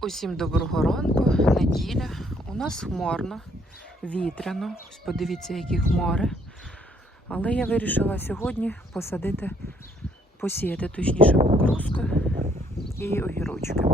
Усім доброго ранку, неділя. У нас хмарно, вітряно. Ось подивіться, які хмари. Але я вирішила сьогодні посадити, посіяти точніше кукурузку і огірочки.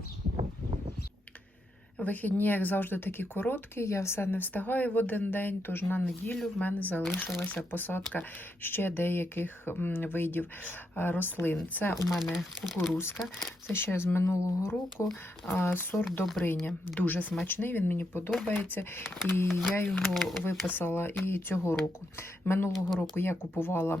Вихідні, як завжди, такі короткі. Я все не встигаю в один день, тож на неділю в мене залишилася посадка ще деяких видів рослин. Це у мене кукурузка, це ще з минулого року а, сорт Добриня. Дуже смачний, він мені подобається. І я його виписала і цього року. Минулого року я купувала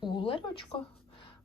у Лерочко.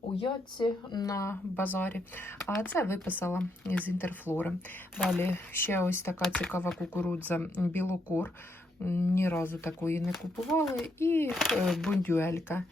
У Йоці на базарі, а це виписала з інтерфлори. Далі ще ось така цікава кукурудза білокур. Ні разу такої не купували. І е, бондюелька.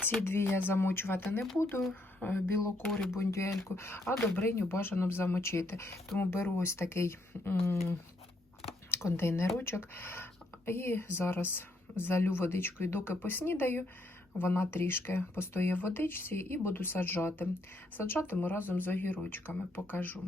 Ці дві я замочувати не буду, е, білокур і бондюельку, а добриню бажано б замочити. Тому беру ось такий контейнерочок і зараз залю водичкою, доки поснідаю. Вона трішки постоє в водичці і буду саджати. Саджатиму разом з огірочками, покажу.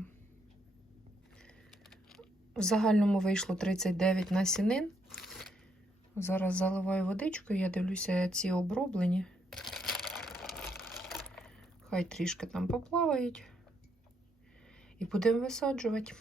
В загальному вийшло 39 насінин. Зараз заливаю водичкою, я дивлюся, ці оброблені. Хай трішки там поплавають. І будемо висаджувати.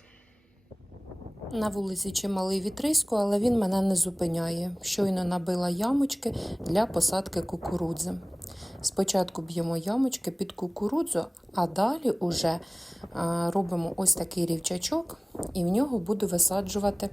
На вулиці чималий вітрисько, але він мене не зупиняє. Щойно набила ямочки для посадки кукурудзи. Спочатку б'ємо ямочки під кукурудзу, а далі уже робимо ось такий рівчачок, і в нього буду висаджувати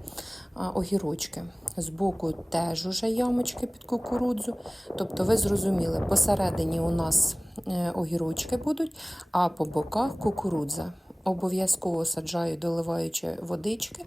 а, огірочки. Збоку теж уже ямочки під кукурудзу. Тобто, ви зрозуміли, посередині у нас е, огірочки будуть, а по боках кукурудза. Обов'язково саджаю, доливаючи водички.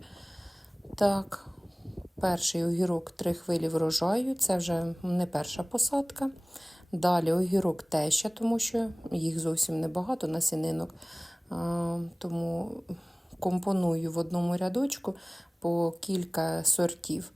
Так, перший огірок три хвилі врожаю, це вже не перша посадка. Далі огірок теща, тому що їх зовсім небагато насінинок. Тому компоную в одному рядочку по кілька сортів.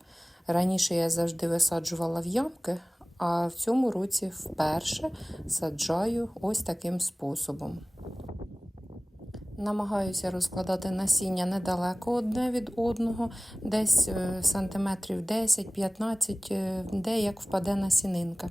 Раніше я завжди висаджувала в ямки, а в цьому році вперше саджаю ось таким способом. Намагаюся розкладати насіння недалеко одне від одного, десь е, сантиметрів 10-15, е, де як впаде насінинка.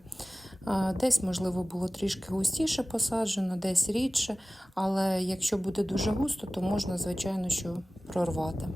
Е, Десь, можливо, було трішки густіше посаджено, десь рідше, але якщо буде дуже густо, то можна, звичайно, що прорвати.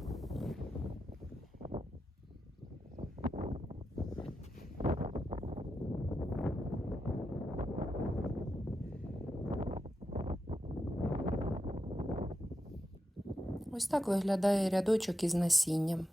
Ось так виглядає рядочок із насінням.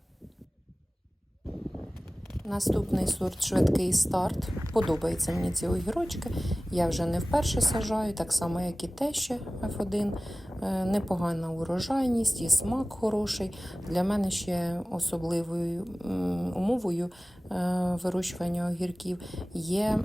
Наступний сорт швидкий старт. Подобаються мені ці огірочки. Я вже не вперше сажаю, так само, як і те ще F1. Е, Непогана урожайність і смак хороший. Для мене ще особливою умовою е, вирощування огірків є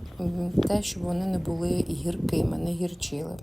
те, щоб вони не були гіркими, не гірчили.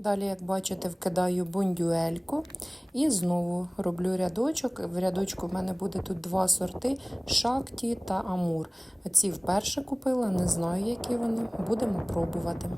Далі, як бачите, вкидаю бондюельку і знову роблю рядочок. В рядочку в мене буде тут два сорти шакті та амур. Ці вперше купила, не знаю, які вони. Будемо пробувати.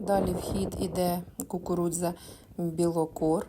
Далі в хід іде кукурудза білокор.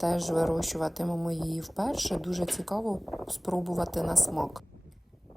Теж вирощуватимемо її вперше. Дуже цікаво спробувати на смак.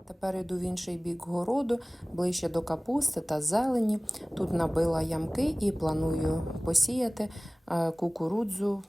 Тепер йду в інший бік городу, ближче до капусти та зелені. Тут набила ямки і планую посіяти е, кукурудзу,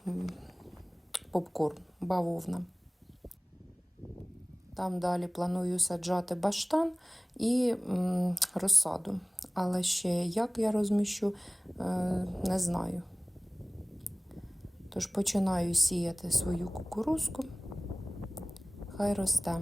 попкорн, бавовна. Там далі планую саджати баштан і розсаду. Але ще як я розміщу, е, не знаю. Тож починаю сіяти свою кукурузку. Хай росте.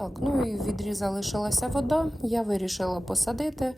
Так, ну і в відрі залишилася вода. Я вирішила посадити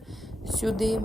сюди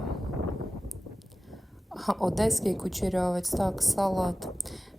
одеський кучерявець, так, салат.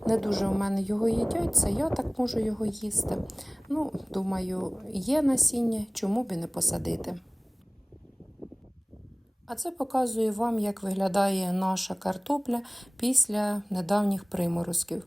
Не дуже в мене його їдять, це я так можу його їсти. Ну, думаю, є насіння, чому б і не посадити. А це показує вам, як виглядає наша картопля після недавніх приморозків.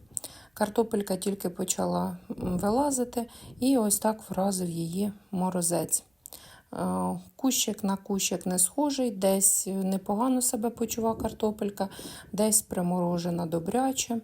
Картопелька тільки почала вилазити, і ось так вразив її морозець. Е, Кущик на кущик не схожий, десь непогано себе почува картопелька, десь приморожена добряче,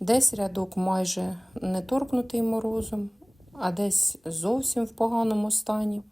десь рядок майже не торкнутий морозом, а десь зовсім в поганому стані.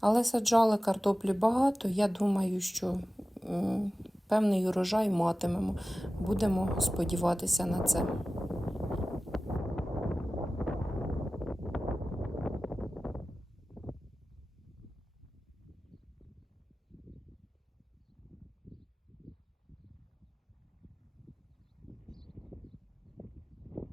Але саджали картоплі багато. Я думаю, що певний урожай матимемо. Будемо сподіватися на це.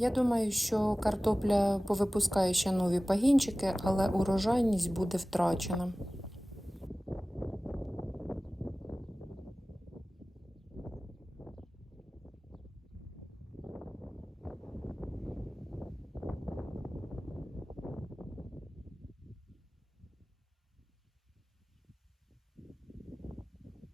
Я думаю, що картопля повипускає ще нові пагінчики, але урожайність буде втрачена.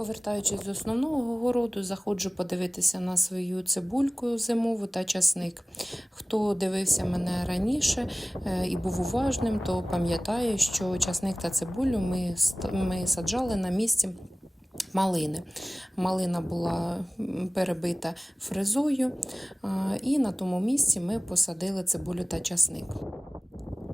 Повертаючись з основного городу, заходжу подивитися на свою цибульку зимову та часник. Хто дивився мене раніше е, і був уважним, то пам'ятає, що часник та цибулю ми, ми саджали на місці. Малини. Малина була перебита фрезою, і на тому місці ми посадили цибулю та часник.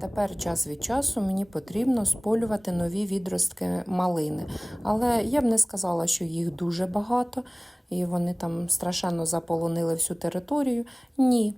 Тепер час від часу мені потрібно сполювати нові відростки малини. Але я б не сказала, що їх дуже багато, і вони там страшенно заполонили всю територію. Ні.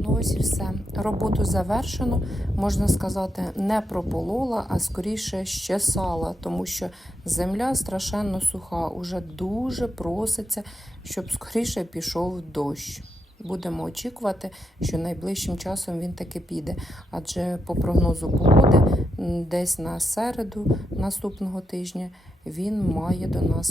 Ну ось і все. Роботу завершено, можна сказати, не прополола, а скоріше щесала, тому що земля страшенно суха, уже дуже проситься, щоб скоріше пішов дощ. Будемо очікувати, що найближчим часом він таки піде. Адже по прогнозу погоди, десь на середу наступного тижня він має до нас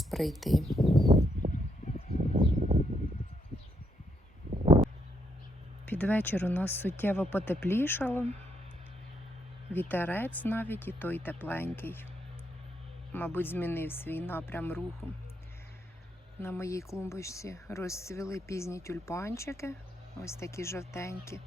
прийти. Під вечір у нас суттєво потеплішало. Вітерець навіть і той тепленький. Мабуть, змінив свій напрям руху. На моїй клумбочці розцвіли пізні тюльпанчики, ось такі жовтенькі.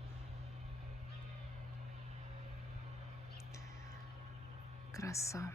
Краса.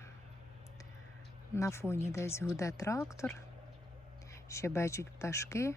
На фоні десь гуде трактор, щебечуть пташки,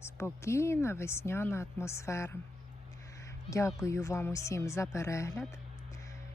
спокійна весняна атмосфера. Дякую вам усім за перегляд.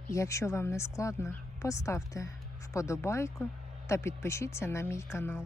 Якщо вам не складно, поставте вподобайку та підпишіться на мій канал.